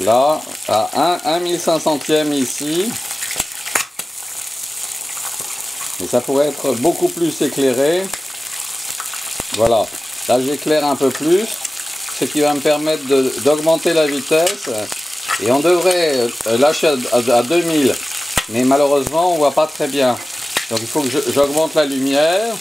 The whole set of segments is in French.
là, à 1, 1 1500e ici. Et ça pourrait être beaucoup plus éclairé. Voilà, là j'éclaire un peu plus, ce qui va me permettre d'augmenter la vitesse. Et on devrait euh, lâcher à, 2000, mais malheureusement on voit pas très bien. Donc il faut que j'augmente la lumière.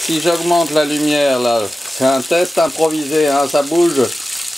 Si j'augmente la lumière là, c'est un test improvisé, hein, ça bouge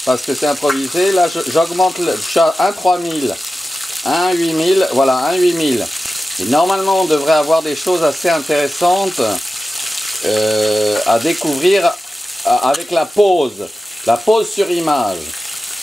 parce que c'est improvisé. Là j'augmente, le à 1 3000, 1 8000, voilà 1 8000. Et normalement on devrait avoir des choses assez intéressantes euh, à découvrir avec la pause, la pause sur image.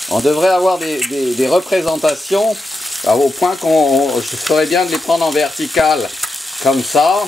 On devrait avoir des, représentations au point qu'on je ferais bien de les prendre en vertical comme ça.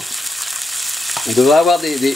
On devrait avoir des,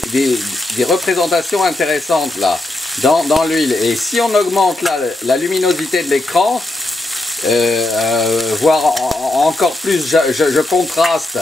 représentations intéressantes là dans, l'huile. Et si on augmente la luminosité de l'écran, euh, euh, voire encore plus, je, contraste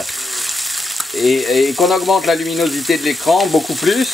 et, qu'on augmente la luminosité de l'écran beaucoup plus,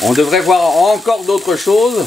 on devrait voir encore d'autres choses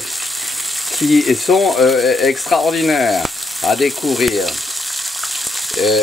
qui sont euh, extraordinaires à découvrir.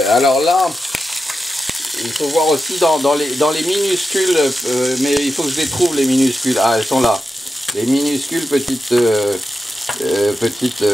alors là, il faut voir aussi dans, les, dans les minuscules, mais il faut que je les trouve les minuscules. Ah, elles sont là. Les minuscules petites, petites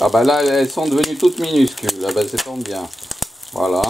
ah bah là, elles sont devenues toutes minuscules. Ah bah ça tombe bien. Voilà.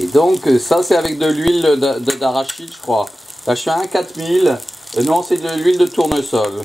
Et donc, ça, c'est avec de l'huile d'arachide, je crois. Là, je suis à 4000. Euh, non, c'est de l'huile de tournesol.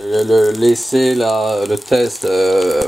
Euh, le, le test euh,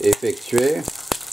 effectué.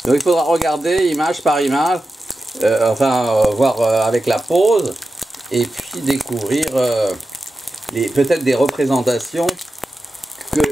Donc, il faudra regarder image par image. enfin, voir avec la pause. Et puis découvrir peut-être des représentations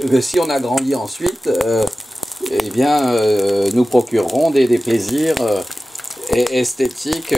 que, si on a grandi ensuite, euh, eh bien, euh, nous procurerons des, plaisirs euh, esthétiques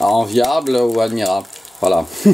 enviables ou admirables. Voilà.